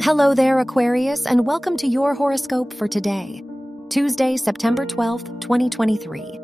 Hello there, Aquarius, and welcome to your horoscope for today, Tuesday, September 12th, 2023.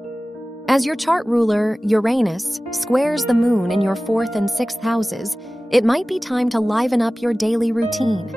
As your chart ruler, Uranus, squares the moon in your fourth and sixth houses, it might be time to liven up your daily routine.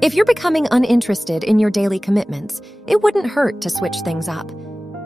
If you're becoming uninterested in your daily commitments, it wouldn't hurt to switch things up.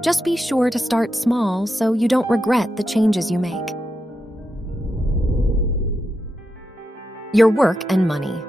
Just be sure to start small so you don't regret the changes you make. Your work and money.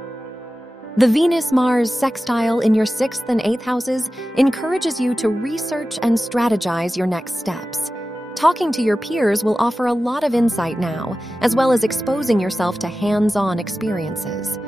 The Venus Mars sextile in your sixth and eighth houses encourages you to research and strategize your next steps. Talking to your peers will offer a lot of insight now, as well as exposing yourself to hands on experiences.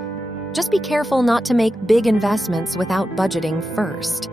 Just be careful not to make big investments without budgeting first.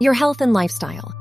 Your health and lifestyle.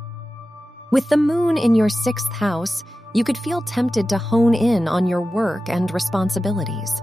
With the moon in your sixth house, you could feel tempted to hone in on your work and responsibilities.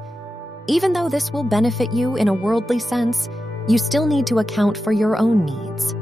Even though this will benefit you in a worldly sense, you still need to account for your own needs.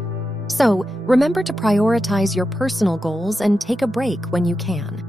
So, remember to prioritize your personal goals and take a break when you can.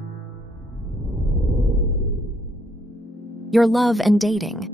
Your love and dating.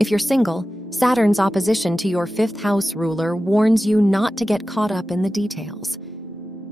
If you're single, Saturn's opposition to your fifth house ruler warns you not to get caught up in the details.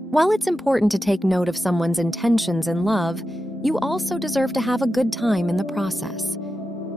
While it's important to take note of someone's intentions in love, you also deserve to have a good time in the process.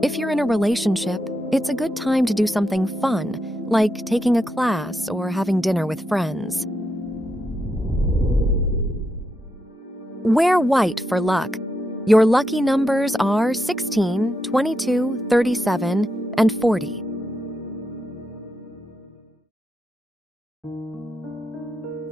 If you're in a relationship, it's a good time to do something fun, like taking a class or having dinner with friends. Wear white for luck. Your lucky numbers are 16, 22, 37, and 40.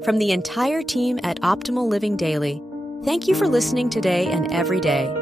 From the entire team at Optimal Living Daily, thank you for listening today and every day